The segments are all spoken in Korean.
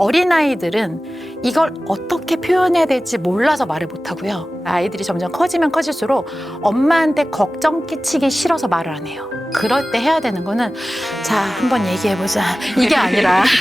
어린아이들은 이걸 어떻게 표현해야 될지 몰라서 말을 못하고요. 아이들이 점점 커지면 커질수록 엄마한테 걱정 끼치기 싫어서 말을 안 해요. 그럴 때 해야 되는 거는 자, 한번 얘기해보자. 이게 아니라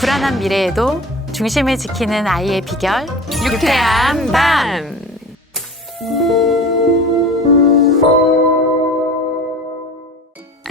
불안한 미래에도 중심을 지키는 아이의 비결 유쾌한 밤.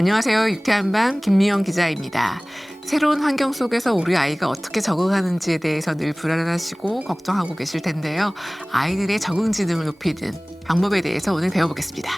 안녕하세요. 유쾌한 밤 김미영 기자입니다. 새로운 환경 속에서 우리 아이가 어떻게 적응하는지에 대해서 늘 불안하시고 걱정하고 계실 텐데요. 아이들의 적응 지능을 높이는 방법에 대해서 오늘 배워보겠습니다.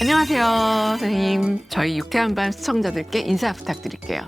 안녕하세요, 선생님. 저희 유쾌한 밤 시청자들께 인사 부탁드릴게요.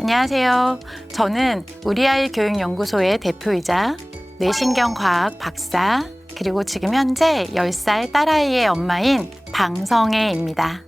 안녕하세요. 저는 우리 아이 교육 연구소의 대표이자 뇌신경 과학 박사 그리고 지금 현재 10살 딸아이의 엄마인 방성애입니다.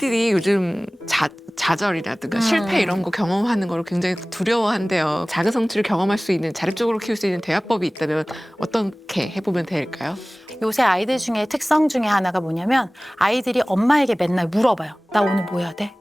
아이들이 요즘 자, 좌절이라든가 음. 실패 이런 거 경험하는 걸 굉장히 두려워한대요. 작은 성취를 경험할 수 있는 자립적으로 키울 수 있는 대화법이 있다면 어떻게 해보면 될까요? 요새 아이들 중에 특성 중에 하나가 뭐냐면 아이들이 엄마에게 맨날 물어봐요. 나 오늘 뭐 해야 돼?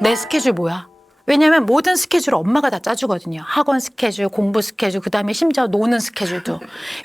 내 스케줄 뭐야? 왜냐면 모든 스케줄을 엄마가 다 짜주거든요. 학원 스케줄, 공부 스케줄, 그 다음에 심지어 노는 스케줄도.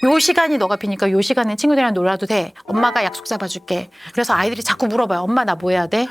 요 시간이 너가 비니까 요 시간에 친구들이랑 놀아도 돼. 엄마가 약속 잡아줄게. 그래서 아이들이 자꾸 물어봐요. 엄마 나 뭐 해야 돼?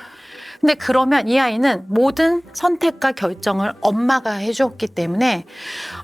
근데 그러면 이 아이는 모든 선택과 결정을 엄마가 해주었기 때문에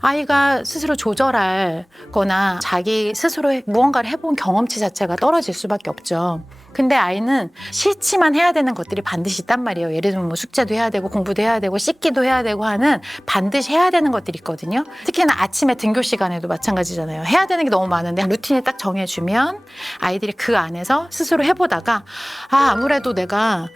아이가 스스로 조절할 거나 자기 스스로 무언가를 해본 경험치 자체가 떨어질 수밖에 없죠. 근데 아이는 싫지만 해야 되는 것들이 반드시 있단 말이에요. 예를 들면 뭐 숙제도 해야 되고 공부도 해야 되고 씻기도 해야 되고 하는 반드시 해야 되는 것들이 있거든요. 특히나 아침에 등교 시간에도 마찬가지잖아요. 해야 되는 게 너무 많은데 루틴을 딱 정해주면 아이들이 그 안에서 스스로 해보다가 아 아무래도 내가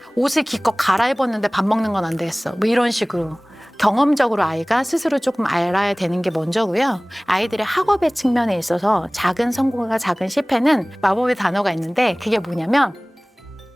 옷을 기껏 갈아입었는데 밥 먹는 건 안 되겠어. 뭐 이런 식으로 경험적으로 아이가 스스로 조금 알아야 되는 게 먼저고요. 아이들의 학업의 측면에 있어서 작은 성공과 작은 실패는 마법의 단어가 있는데 그게 뭐냐면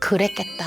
그랬겠다.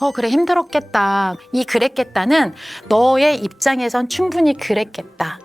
어, 그래, 힘들었겠다. 이 그랬겠다는 너의 입장에선 충분히 그랬겠다.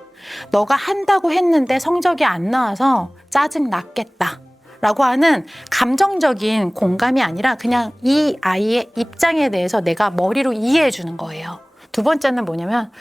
너가 한다고 했는데 성적이 안 나와서 짜증 났겠다. 라고 하는 감정적인 공감이 아니라 그냥 이 아이의 입장에 대해서 내가 머리로 이해해 주는 거예요. 두 번째는 뭐냐면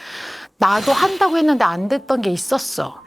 나도 한다고 했는데 안 됐던 게 있었어.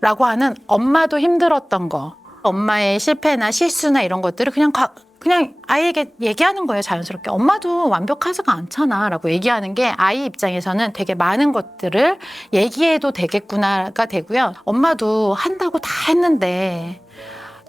라고 하는 엄마도 힘들었던 거. 엄마의 실패나 실수나 이런 것들을 그냥 가- 그냥 아이에게 얘기하는 거예요, 자연스럽게. 엄마도 완벽하지가 않잖아. 라고 얘기하는 게 아이 입장에서는 되게 많은 것들을 얘기해도 되겠구나가 되고요. 엄마도 한다고 다 했는데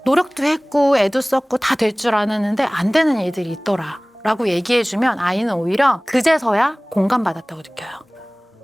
노력도 했고 애도 썼고 다 될 줄 알았는데 안 되는 일들이 있더라. 라고 얘기해주면 아이는 오히려 그제서야 공감받았다고 느껴요.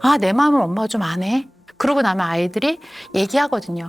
아, 내 마음을 엄마가 좀안 해? 그러고 나면 아이들이 얘기하거든요.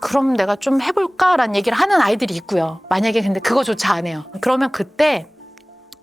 그럼 내가 좀 해볼까 라는 얘기를 하는 아이들이 있고요. 만약에 근데 그거조차 안 해요. 그러면 그때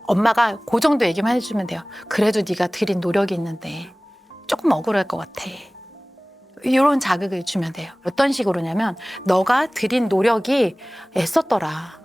엄마가 그 정도 얘기만 해주면 돼요. 그래도 네가 들인 노력이 있는데 조금 억울할 것 같아. 이런 자극을 주면 돼요. 어떤 식으로냐면 너가 들인 노력이 애썼더라.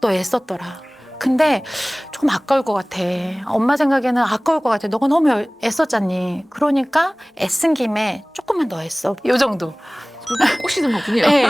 너 애썼더라. 근데 조금 아까울 것 같아. 엄마 생각에는 아까울 것 같아. 너가 너무 애썼잖니. 그러니까 애쓴 김에 조금만 더 애써. 요 정도. 꼬시는 거군요. 네.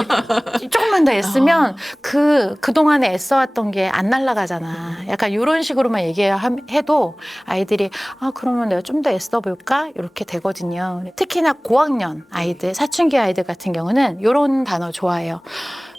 조금만 더 애쓰면 그, 그동안에 애써왔던 게 안 날아가잖아. 약간 이런 식으로만 얘기해도 아이들이 아, 그러면 내가 좀 더 애써볼까? 이렇게 되거든요. 특히나 고학년 아이들, 사춘기 아이들 같은 경우는 이런 단어 좋아해요.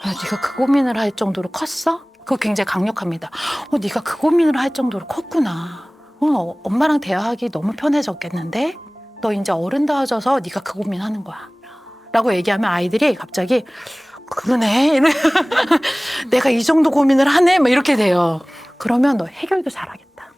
아, 네가 그 고민을 할 정도로 컸어? 그거 굉장히 강력합니다. 어, 네가 그 고민을 할 정도로 컸구나. 어, 엄마랑 대화하기 너무 편해졌겠는데? 너 이제 어른다워져서 네가 그 고민하는 거야. 라고 얘기하면 아이들이 갑자기 그러네. 내가 이 정도 고민을 하네. 막 이렇게 돼요. 그러면 너 해결도 잘하겠다.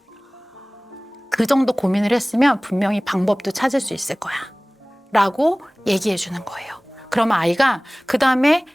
그 정도 고민을 했으면 분명히 방법도 찾을 수 있을 거야. 라고 얘기해 주는 거예요. 그러면 아이가 그 다음에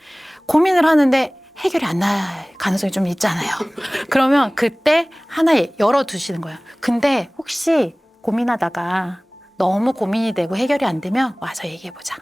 고민을 하는데 해결이 안 날 가능성이 좀 있잖아요. 그러면 그때 하나 열어두시는 거예요. 근데 혹시 고민하다가 너무 고민이 되고 해결이 안 되면 와서 얘기해 보자.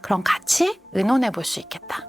그럼 같이 의논해 볼 수 있겠다.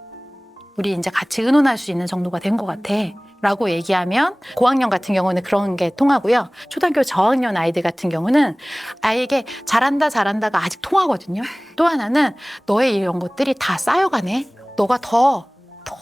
우리 이제 같이 의논할 수 있는 정도가 된 것 같아. 라고 얘기하면 고학년 같은 경우는 그런 게 통하고요. 초등학교 저학년 아이들 같은 경우는 아이에게 잘한다 잘한다가 아직 통하거든요. 또 하나는 너의 이런 것들이 다 쌓여가네. 너가 더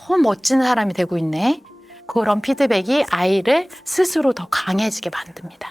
더 멋진 사람이 되고 있네. 그런 피드백이 아이를 스스로 더 강해지게 만듭니다.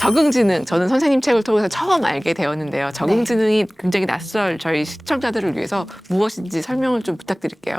적응지능 저는 선생님 책을 통해서 처음 알게 되었는데요. 네. 적응지능이 굉장히 낯설 저희 시청자들을 위해서 무엇인지 설명을 좀 부탁드릴게요.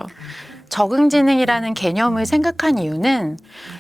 적응지능이라는 개념을 생각한 이유는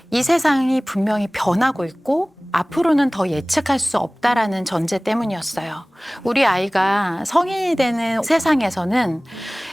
이 세상이 분명히 변하고 있고 앞으로는 더 예측할 수 없다라는 전제 때문이었어요. 우리 아이가 성인이 되는 세상에서는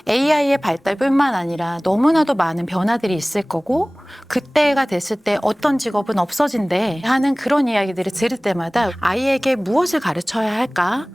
AI의 발달뿐만 아니라 너무나도 많은 변화들이 있을 거고 그때가 됐을 때 어떤 직업은 없어진대 하는 그런 이야기들을 들을 때마다 아이에게 무엇을 가르쳐야 할까?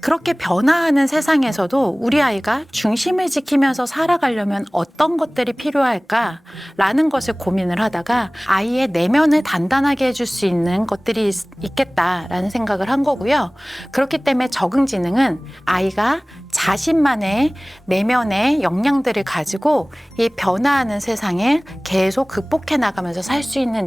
그렇게 변화하는 세상에서도 우리 아이가 중심을 지키면서 살아가려면 어떤 것들이 필요할까? 라는 것을 고민을 하다가 아이의 내면을 단단하게 해줄 수 있는 것들이 있- 있겠다라는 생각을 한 거고요. 그렇기 때문에 적응 지능은 아이가 자신만의 내면의 역량들을 가지고 이 변화하는 세상을 계속 극복해 나가면서 살 수 있는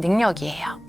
능력이에요.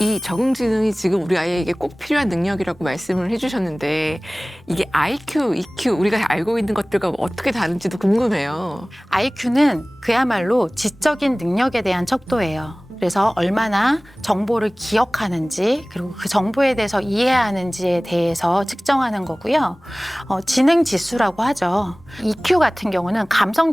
이 적응지능이 지금 우리 아이에게 꼭 필요한 능력이라고 말씀을 해주셨는데 이게 IQ, EQ 우리가 알고 있는 것들과 어떻게 다른지도 궁금해요. IQ는 그야말로 지적인 능력에 대한 척도예요. 그래서 얼마나 정보를 기억하는지 그리고 그 정보에 대해서 이해하는지에 대해서 측정하는 거고요. 어, 지능 지수라고 하죠. EQ 같은 경우는 감성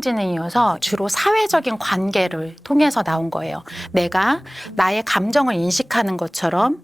지능이어서 주로 사회적인 관계를 통해서 나온 거예요. 내가 나의 감정을 인식하는 것처럼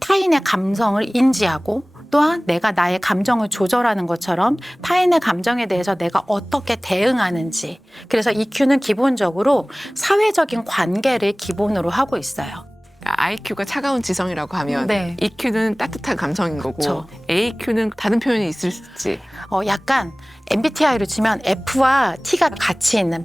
타인의 감성을 인지하고 또한 내가 나의 감정을 조절하는 것처럼 타인의 감정에 대해서 내가 어떻게 대응하는지. 그래서 EQ는 기본적으로 사회적인 관계를 기본으로 하고 있어요. IQ가 차가운 지성이라고 하면 네. EQ는 따뜻한 감성인 거고 그쵸. AQ는 다른 표현이 있을지 어, 약간 MBTI로 치면 F와 T가 같이 있는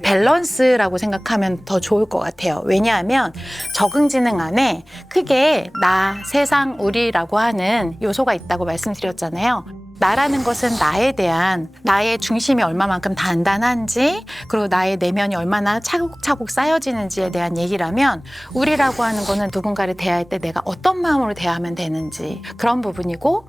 밸런스라고 생각하면 더 좋을 것 같아요. 왜냐하면 적응지능 안에 크게 나, 세상, 우리라고 하는 요소가 있다고 말씀드렸잖아요. 나라는 것은 나에 대한 나의 중심이 얼마만큼 단단한지 그리고 나의 내면이 얼마나 차곡차곡 쌓여지는지에 대한 얘기라면 우리라고 하는 거는 누군가를 대할 때 내가 어떤 마음으로 대하면 되는지 그런 부분이고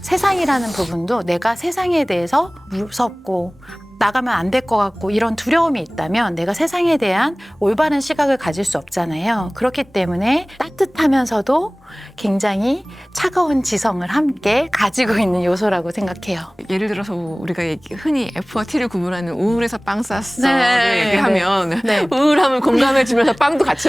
세상이라는 부분도 내가 세상에 대해서 무섭고 나가면 안 될 것 같고 이런 두려움이 있다면 내가 세상에 대한 올바른 시각을 가질 수 없잖아요. 그렇기 때문에 따뜻하면서도 굉장히 차가운 지성을 함께 가지고 있는 요소라고 생각해요. 예를 들어서 우리가 얘기- 흔히 F와 T를 구분하는 우울해서 빵 쌌어를 네, 얘기하면 네. 우울함을 공감해 주면서 빵도 같이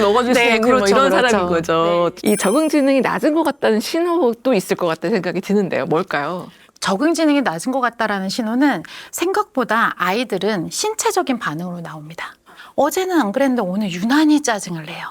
먹어줄 수 네, 있는 뭐 그렇죠, 이런 그렇죠. 사람인 거죠. 이 적응 지능이 낮은 것 같다는 신호도 있을 것 같다는 생각이 드는데요. 뭘까요? 적응 지능이 낮은 것 같다라는 신호는 생각보다 아이들은 신체적인 반응으로 나옵니다. 어제는 안 그랬는데 오늘 유난히 짜증을 내요.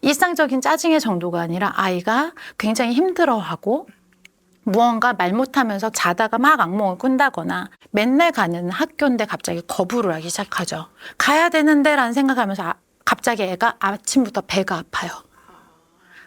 일상적인 짜증의 정도가 아니라 아이가 굉장히 힘들어하고 무언가 말 못하면서 자다가 막 악몽을 꾼다거나 맨날 가는 학교인데 갑자기 거부를 하기 시작하죠. 가야 되는데라는 생각하면서 아- 갑자기 애가 아침부터 배가 아파요.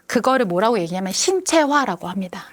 그거를 뭐라고 얘기하면 신체화라고 합니다.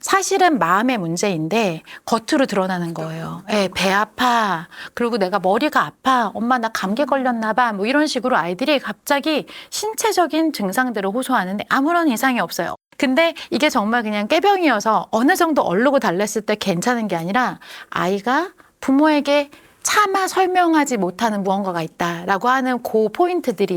사실은 마음의 문제인데 겉으로 드러나는 거예요. 예, 배 아파. 그리고 내가 머리가 아파. 엄마 나 감기 걸렸나 봐. 뭐 이런 식으로 아이들이 갑자기 신체적인 증상들을 호소하는데 아무런 이상이 없어요. 근데 이게 정말 그냥 깨병이어서 어느 정도 얼르고 달랬을 때 괜찮은 게 아니라 아이가 부모에게 차마 설명하지 못하는 무언가가 있다라고 하는 그 포인트들이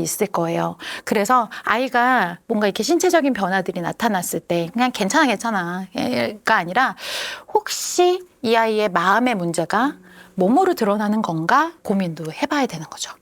있을 거예요. 그래서 아이가 뭔가 이렇게 신체적인 변화들이 나타났을 때 그냥 괜찮아 괜찮아가 아니라 혹시 이 아이의 마음의 문제가 몸으로 드러나는 건가 고민도 해봐야 되는 거죠.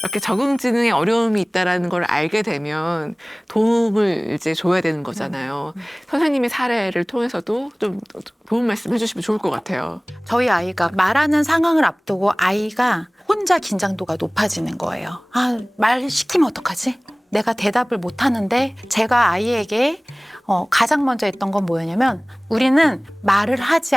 이렇게 적응지능에 어려움이 있다라는 걸 알게 되면 도움을 이제 줘야 되는 거잖아요. 선생님의 사례를 통해서도 좀 도움 말씀 해 주시면 좋을 것 같아요. 저희 아이가 말하는 상황을 앞두고 아이가 혼자 긴장도가 높아지는 거예요. 아, 말 시키면 어떡하지? 내가 대답을 못 하는데 제가 아이에게 어, 가장 먼저 했던 건 뭐였냐면 우리는 말을 하지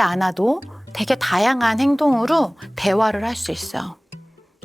않아도 되게 다양한 행동으로 대화를 할 수 있어요.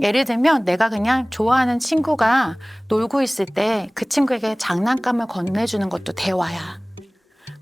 예를 들면 내가 그냥 좋아하는 친구가 놀고 있을 때 그 친구에게 장난감을 건네주는 것도 대화야.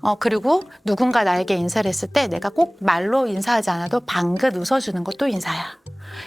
어, 그리고 누군가 나에게 인사를 했을 때 내가 꼭 말로 인사하지 않아도 방긋 웃어주는 것도 인사야.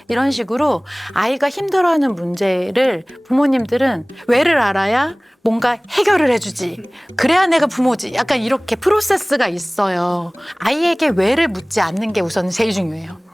이런 식으로 아이가 힘들어하는 문제를 부모님들은 왜를 알아야 뭔가 해결을 해주지. 그래야 내가 부모지. 약간 이렇게 프로세스가 있어요. 아이에게 왜를 묻지 않는 게 우선 제일 중요해요.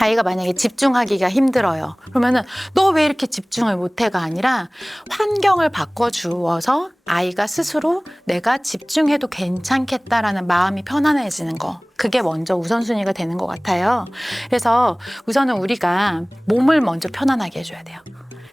아이가 만약에 집중하기가 힘들어요. 그러면은 너 왜 이렇게 집중을 못해가 아니라 환경을 바꿔주어서 아이가 스스로 내가 집중해도 괜찮겠다라는 마음이 편안해지는 거. 그게 먼저 우선순위가 되는 것 같아요. 그래서 우선은 우리가 몸을 먼저 편안하게 해줘야 돼요.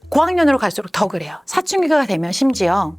고학년으로 갈수록 더 그래요. 사춘기가 되면 심지어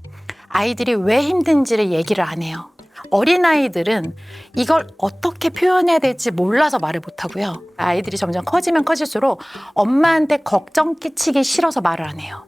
아이들이 왜 힘든지를 얘기를 안 해요. 어린아이들은 이걸 어떻게 표현해야 될지 몰라서 말을 못하고요. 아이들이 점점 커지면 커질수록 엄마한테 걱정 끼치기 싫어서 말을 안 해요.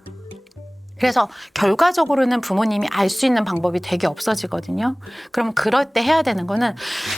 그래서 결과적으로는 부모님이 알 수 있는 방법이 되게 없어지거든요. 그럼 그럴 때 해야 되는 거는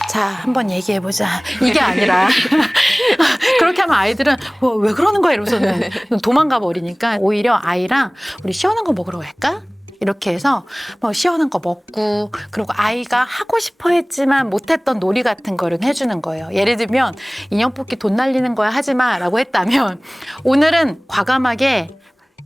자, 한번 얘기해 보자. 이게 아니라 그렇게 하면 아이들은 어, 왜 그러는 거야 이러고서는 도망가 버리니까 오히려 아이랑 우리 시원한 거 먹으러 갈까? 이렇게 해서 뭐 시원한 거 먹고 그리고 아이가 하고 싶어 했지만 못했던 놀이 같은 거를 해주는 거예요. 예를 들면 인형 뽑기 돈 날리는 거야 하지 마라고 했다면 오늘은 과감하게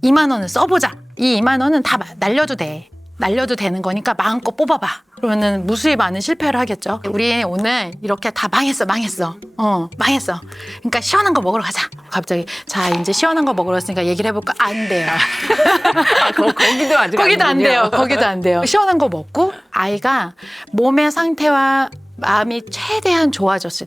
2만 원을 써보자. 이 2만 원은 다 날려도 돼. 날려도 되는 거니까 마음껏 뽑아봐. 그러면은 무수히 많은 실패를 하겠죠. 우리 오늘 이렇게 다 망했어, 망했어. 어, 망했어. 그러니까 시원한 거 먹으러 가자. 갑자기 자 이제 시원한 거 먹으러 왔으니까 얘기를 해볼까? 안 돼요. 아, 거, 거기도 아직 거기도 안. 돼요. 거기도 안 돼요. 시원한 거 먹고 아이가 몸의 상태와 마음이 최대한 좋아졌을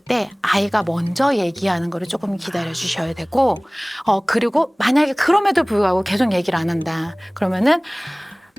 때 아이가 먼저 얘기하는 거를 조금 기다려 주셔야 되고 어 그리고 만약에 그럼에도 불구하고 계속 얘기를 안 한다. 그러면은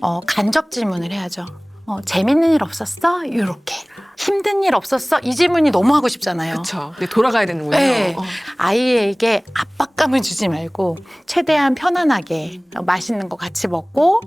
어 간접 질문을 해야죠. 어 재밌는 일 없었어? 요렇게. 힘든 일 없었어? 이 질문이 너무 하고 싶잖아요. 그렇죠. 네, 돌아가야 되는군요. 네. 어. 아이에게 압박감을 주지 말고 최대한 편안하게 맛있는 거 같이 먹고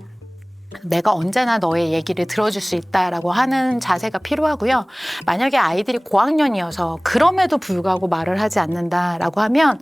내가 언제나 너의 얘기를 들어줄 수 있다라고 하는 자세가 필요하고요. 만약에 아이들이 고학년이어서 그럼에도 불구하고 말을 하지 않는다라고 하면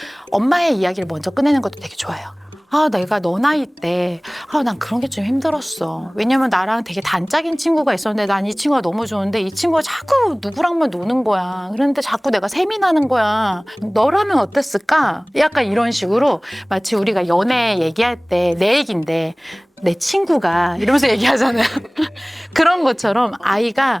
엄마의 이야기를 먼저 꺼내는 것도 되게 좋아요. 아, 내가 너 나이 때, 아, 난 그런 게 좀 힘들었어. 왜냐면 나랑 되게 단짝인 친구가 있었는데 난 이 친구가 너무 좋은데 이 친구가 자꾸 누구랑만 노는 거야. 그런데 자꾸 내가 셈이 나는 거야. 너라면 어땠을까? 약간 이런 식으로 마치 우리가 연애 얘기할 때 내 얘기인데 내 친구가 이러면서 얘기하잖아요. 그런 것처럼 아이가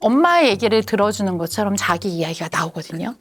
엄마의 얘기를 들어주는 것처럼 자기 이야기가 나오거든요.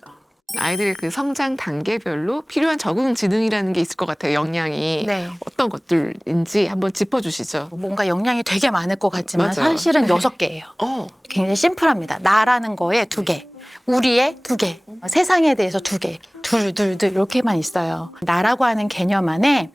아이들의 그 성장 단계별로 필요한 적응 지능이라는 게 있을 것 같아요. 역량이 네. 어떤 것들인지 한번 짚어주시죠. 뭔가 영향이 되게 많을 것 같지만 맞아. 사실은 여섯 개예요. 어, 굉장히 심플합니다. 나라는 거에 두 개, 우리의 두 개, 세상에 대해서 두 개, 둘, 둘, 둘 이렇게만 있어요. 나라고 하는 개념 안에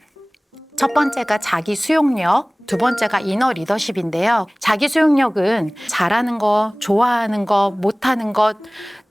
첫 번째가 자기 수용력, 두 번째가 이너 리더십인데요. 자기 수용력은 잘하는 거, 좋아하는 거, 못하는 것,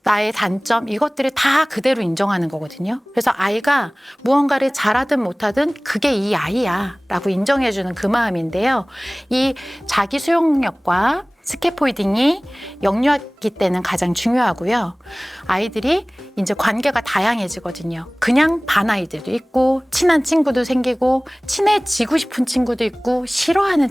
나의 단점 이것들을 다 그대로 인정하는 거거든요. 그래서 아이가 무언가를 잘하든 못하든 그게 이 아이야라고 인정해주는 그 마음인데요. 이 자기 수용력과 스캐포이딩이 영유아기 때는 가장 중요하고요. 아이들이 이제 관계가 다양해지거든요. 그냥 반 아이들도 있고 친한 친구도 생기고 친해지고 싶은 친구도 있고 싫어하는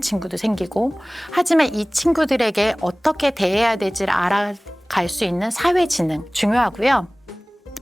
친구도 생기고 하지만 이 친구들에게 어떻게 대해야 될지를 알아 갈 수 있는 사회 지능 중요하고요.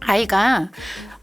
아이가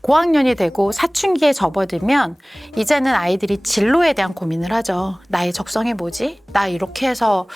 고학년이 되고 사춘기에 접어들면 이제는 아이들이 진로에 대한 고민을 하죠. 나의 적성이 뭐지? 나 이렇게 해서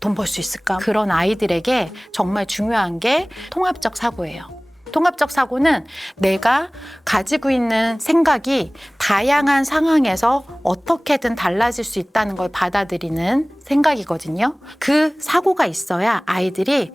돈 벌 수 있을까? 그런 아이들에게 정말 중요한 게 통합적 사고예요. 통합적 사고는 내가 가지고 있는 생각이 다양한 상황에서 어떻게든 달라질 수 있다는 걸 받아들이는 생각이거든요. 그 사고가 있어야 아이들이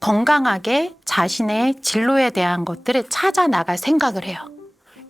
건강하게 자신의 진로에 대한 것들을 찾아 나갈 생각을 해요.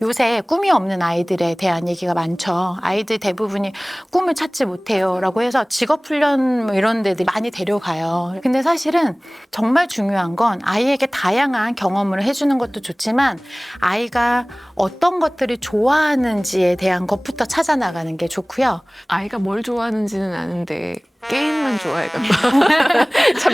요새 꿈이 없는 아이들에 대한 얘기가 많죠. 아이들 대부분이 꿈을 찾지 못해요. 라고 해서 직업훈련 뭐 이런 데들 많이 데려가요. 근데 사실은 정말 중요한 건 아이에게 다양한 경험을 해주는 것도 좋지만 아이가 어떤 것들을 좋아하는지에 대한 것부터 찾아 나가는 게 좋고요. 아이가 뭘 좋아하는지는 아는데 게임만 좋아해갖고 참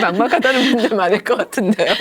막막하다는 분들 많을 것 같은데요.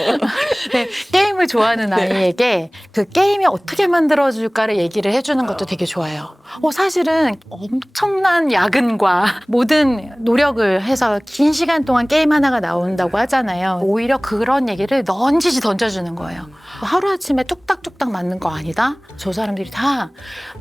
네, 게임을 좋아하는 아이에게 그 게임이 어떻게 만들어줄까를 얘기를 해주는 것도 되게 좋아요. 어, 사실은 엄청난 야근과 모든 노력을 해서 긴 시간 동안 게임 하나가 나온다고 하잖아요. 오히려 그런 얘기를 넌지시 던져주는 거예요. 하루아침에 뚝딱뚝딱 맞는 거 아니다? 저 사람들이 다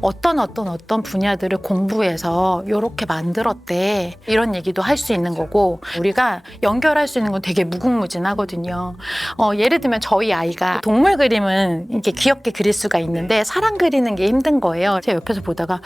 어떤 어떤 어떤 분야들을 공부해서 이렇게 만들었대. 이런 얘기도 할할 수 있는 거고 우리가 연결할 수 있는 건 되게 무궁무진하거든요. 어, 예를 들면 저희 아이가 동물 그림은 이렇게 귀엽게 그릴 수가 있는데 사람 그리는 게 힘든 거예요. 제가 옆에서 보다가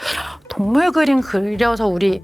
동물 그림 그려서 우리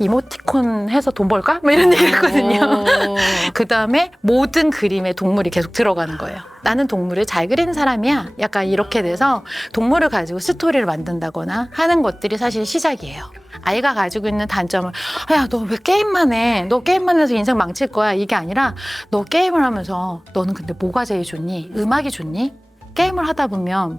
이모티콘 해서 돈 벌까? 뭐 이런 얘기 했거든요. 그 다음에 모든 그림에 동물이 계속 들어가는 거예요. 나는 동물을 잘 그리는 사람이야. 약간 이렇게 돼서 동물을 가지고 스토리를 만든다거나 하는 것들이 사실 시작이에요. 아이가 가지고 있는 단점을 야 너 왜 게임만 해? 너 게임만 해서 인생 망칠 거야. 이게 아니라 너 게임을 하면서 너는 근데 뭐가 제일 좋니? 음악이 좋니? 게임을 하다 보면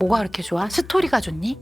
뭐가 그렇게 좋아? 스토리가 좋니?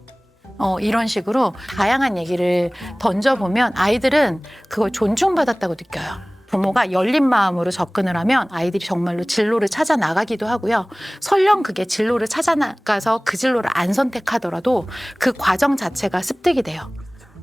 어, 이런 식으로 다양한 얘기를 던져보면 아이들은 그걸 존중받았다고 느껴요. 부모가 열린 마음으로 접근을 하면 아이들이 정말로 진로를 찾아 나가기도 하고요. 설령 그게 진로를 찾아 나가서 그 진로를 안 선택하더라도 그 과정 자체가 습득이 돼요.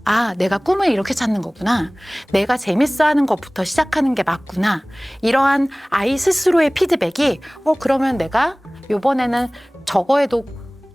아, 내가 꿈을 이렇게 찾는 거구나. 내가 재밌어 하는 것부터 시작하는 게 맞구나. 이러한 아이 스스로의 피드백이, 어, 그러면 내가 이번에는 저거에도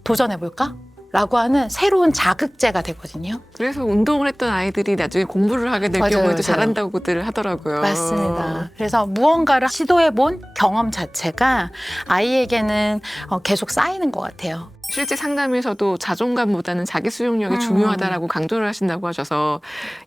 도전해볼까? 라고 하는 새로운 자극제가 되거든요. 그래서 운동을 했던 아이들이 나중에 공부를 하게 될 맞아요, 경우에도 맞아요. 잘한다고들 하더라고요. 맞습니다. 그래서 무언가를 시도해 본 경험 자체가 아이에게는 어, 계속 쌓이는 것 같아요. 실제 상담에서도 자존감보다는 자기 수용력이 음. 중요하다라고 강조를 하신다고 하셔서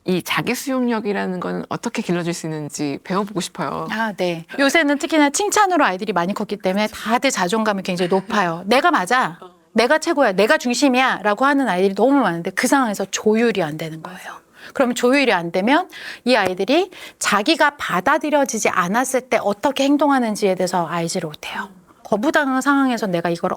이 자기 수용력이라는 건 어떻게 길러질 수 있는지 배워보고 싶어요. 아, 네. 요새는 특히나 칭찬으로 아이들이 많이 컸기 때문에 다들 자존감이 굉장히 높아요. 내가 맞아. 내가 최고야. 내가 중심이야. 라고 하는 아이들이 너무 많은데 그 상황에서 조율이 안 되는 거예요. 그러면 조율이 안 되면 이 아이들이 자기가 받아들여지지 않았을 때 어떻게 행동하는지에 대해서 알지를 못해요. 거부당한 상황에서 내가 이걸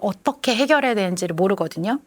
어떻게 해결해야 되는지를 모르거든요.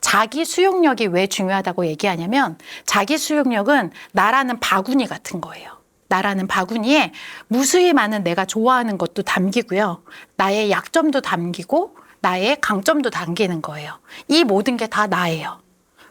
자기 수용력이 왜 중요하다고 얘기하냐면 자기 수용력은 나라는 바구니 같은 거예요. 나라는 바구니에 무수히 많은 내가 좋아하는 것도 담기고요. 나의 약점도 담기고 나의 강점도 담기는 거예요. 이 모든 게 다 나예요.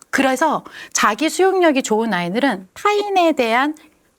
그래서 자기 수용력이 좋은 아이들은 타인에 대한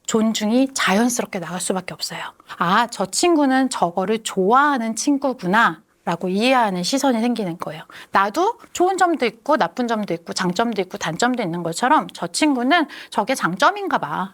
존중이 자연스럽게 나갈 수밖에 없어요. 아, 저 친구는 저거를 좋아하는 친구구나. 라고 이해하는 시선이 생기는 거예요. 나도 좋은 점도 있고 나쁜 점도 있고 장점도 있고 단점도 있는 것처럼 저 친구는 저게 장점인가 봐.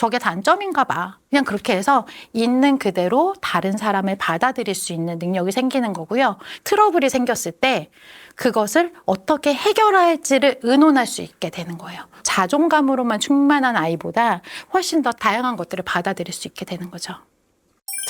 저게 단점인가 봐. 그냥 그렇게 해서 있는 그대로 다른 사람을 받아들일 수 있는 능력이 생기는 거고요. 트러블이 생겼을 때 그것을 어떻게 해결할지를 의논할 수 있게 되는 거예요. 자존감으로만 충만한 아이보다 훨씬 더 다양한 것들을 받아들일 수 있게 되는 거죠.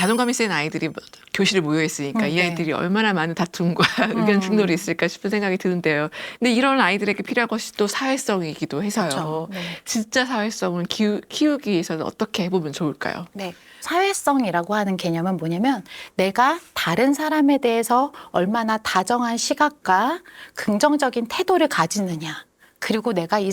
자존감이 센 아이들이 교실에 모여 있으니까 음, 이 네. 아이들이 얼마나 많은 다툼과 의견 충돌이 있을까 싶은 생각이 드는데요. 근데 이런 아이들에게 필요한 것이 또 사회성이기도 해서요. 네. 진짜 사회성을 키우, 키우기 위해서는 어떻게 해보면 좋을까요? 네. 사회성이라고 하는 개념은 뭐냐면 내가 다른 사람에 대해서 얼마나 다정한 시각과 긍정적인 태도를 가지느냐. 그리고 내가 이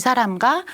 사람과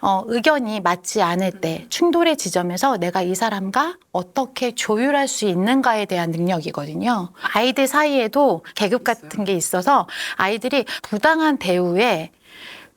어, 의견이 맞지 않을 때 충돌의 지점에서 내가 이 사람과 어떻게 조율할 수 있는가에 대한 능력이거든요. 아이들 사이에도 계급 같은 게 있어서 아이들이 부당한 대우에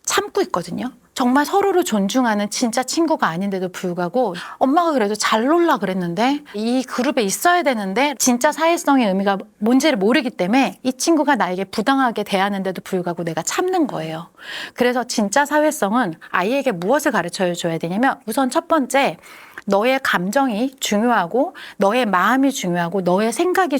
참고 있거든요. 정말 서로를 존중하는 진짜 친구가 아닌데도 불구하고 엄마가 그래도 잘 놀라 그랬는데 이 그룹에 있어야 되는데 진짜 사회성의 의미가 뭔지를 모르기 때문에 이 친구가 나에게 부당하게 대하는데도 불구하고 내가 참는 거예요. 그래서 진짜 사회성은 아이에게 무엇을 가르쳐 줘야 되냐면 우선 첫 번째 너의 감정이 중요하고 너의 마음이 중요하고 너의 생각이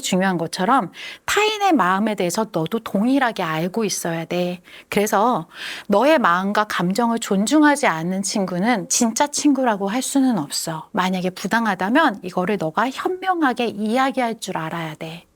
중요한 것처럼 타인의 마음에 대해서 너도 동일하게 알고 있어야 돼. 그래서 너의 마음과 감정을 존중하지 않는 친구는 진짜 친구라고 할 수는 없어. 만약에 부당하다면 이거를 너가 현명하게 이야기할 줄 알아야 돼.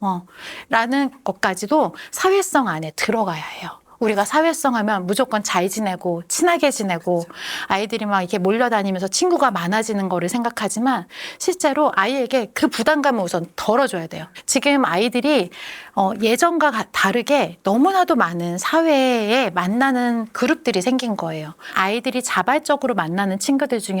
어, 라는 것까지도 사회성 안에 들어가야 해요. 우리가 사회성 하면 무조건 잘 지내고 친하게 지내고 아이들이 막 이렇게 몰려다니면서 친구가 많아지는 거를 생각하지만 실제로 아이에게 그 부담감을 우선 덜어줘야 돼요. 지금 아이들이 어, 예전과 가- 다르게 너무나도 많은 사회에 만나는 그룹들이 생긴 거예요. 아이들이 자발적으로 만나는 친구들 중에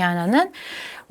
하나는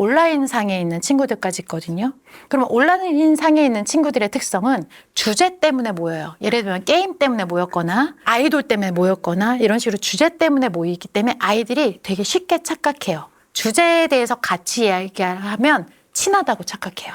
온라인 상에 있는 친구들까지 있거든요. 그러면 온라인 상에 있는 친구들의 특성은 주제 때문에 모여요. 예를 들면 게임 때문에 모였거나 아이돌 때문에 모였거나 이런 식으로 주제 때문에 모이기 때문에 아이들이 되게 쉽게 착각해요. 주제에 대해서 같이 이야기하면 친하다고 착각해요.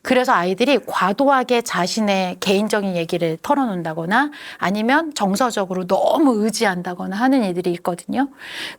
그래서 아이들이 과도하게 자신의 개인적인 얘기를 털어놓는다거나 아니면 정서적으로 너무 의지한다거나 하는 일들이 있거든요.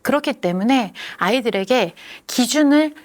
그렇기 때문에 아이들에게 기준을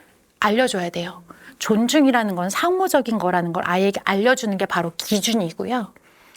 알려줘야 돼요. 존중이라는 건 상호적인 거라는 걸 아이에게 알려주는 게 바로 기준이고요.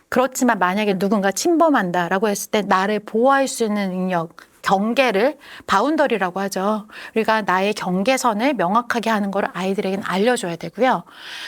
그렇지만 만약에 누군가 침범한다라고 했을 때 나를 보호할 수 있는 능력, 경계를 바운더리라고 하죠. 우리가 나의 경계선을 명확하게 하는 걸 아이들에게는 알려줘야 되고요.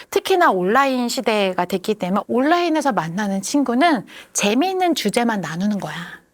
특히나 온라인 시대가 됐기 때문에 온라인에서 만나는 친구는 재미있는 주제만 나누는 거야.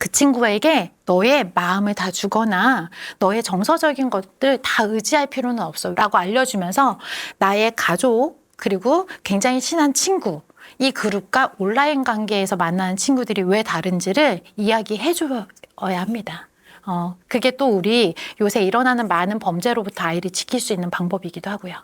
그 친구에게 너의 마음을 다 주거나 너의 정서적인 것들 다 의지할 필요는 없어 라고 알려주면서 나의 가족 그리고 굉장히 친한 친구 이 그룹과 온라인 관계에서 만나는 친구들이 왜 다른지를 이야기해 줘야 합니다. 어, 그게 또 우리 요새 일어나는 많은 범죄로부터 아이를 지킬 수 있는 방법이기도 하고요.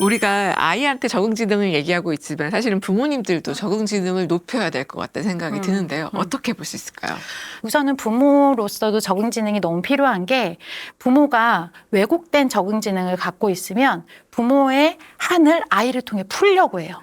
우리가 아이한테 적응지능을 얘기하고 있지만 사실은 부모님들도 적응지능을 높여야 될 것 같다는 생각이 음, 드는데요. 음. 어떻게 볼 수 있을까요? 우선은 부모로서도 적응지능이 너무 필요한 게 부모가 왜곡된 적응지능을 갖고 있으면 부모의 한을 아이를 통해 풀려고 해요.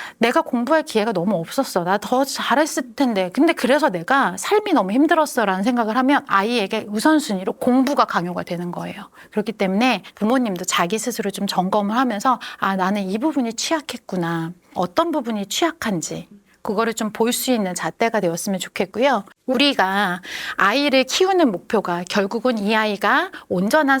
내가 공부할 기회가 너무 없었어. 나 더 잘했을 텐데. 근데 그래서 내가 삶이 너무 힘들었어라는 생각을 하면 아이에게 우선순위로 공부가 강요가 되는 거예요. 그렇기 때문에 부모님도 자기 스스로 좀 점검을 하면서 아, 나는 이 부분이 취약했구나. 어떤 부분이 취약한지. 그거를 좀 볼 수 있는 잣대가 되었으면 좋겠고요. 우리가 아이를 키우는 목표가 결국은 이 아이가 온전한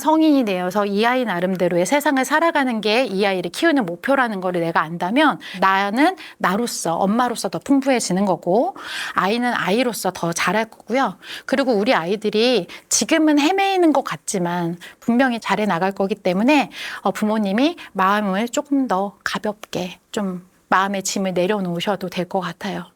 성인이 되어서 이 아이 나름대로의 세상을 살아가는 게 이 아이를 키우는 목표라는 거를 내가 안다면 나는 나로서 엄마로서 더 풍부해지는 거고 아이는 아이로서 더 잘할 거고요. 그리고 우리 아이들이 지금은 헤매이는 것 같지만 분명히 잘해 나갈 거기 때문에 어, 부모님이 마음을 조금 더 가볍게 좀 마음의 짐을 내려놓으셔도 될 것 같아요.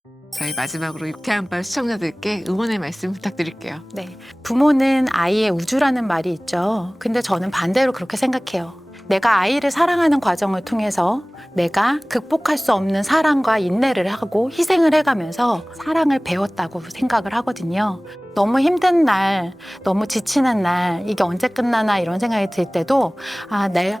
저희 마지막으로 유쾌한 밤 시청자들께 응원의 말씀 부탁드릴게요. 네. 부모는 아이의 우주라는 말이 있죠. 근데 저는 반대로 그렇게 생각해요. 내가 아이를 사랑하는 과정을 통해서 내가 극복할 수 없는 사랑과 인내를 하고 희생을 해가면서 사랑을 배웠다고 생각을 하거든요. 너무 힘든 날, 너무 지치는 날, 이게 언제 끝나나 이런 생각이 들 때도 아, 내,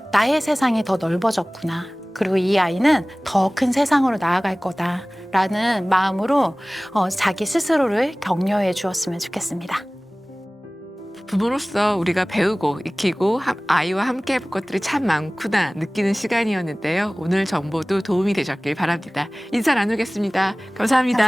나의 세상이 더 넓어졌구나. 그리고 이 아이는 더 큰 세상으로 나아갈 거다라는 마음으로 어, 자기 스스로를 격려해 주었으면 좋겠습니다. 부모로서 우리가 배우고 익히고 아이와 함께 해볼 것들이 참 많구나 느끼는 시간이었는데요. 오늘 정보도 도움이 되셨길 바랍니다. 인사 나누겠습니다. 감사합니다.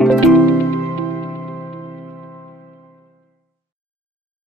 감사합니다.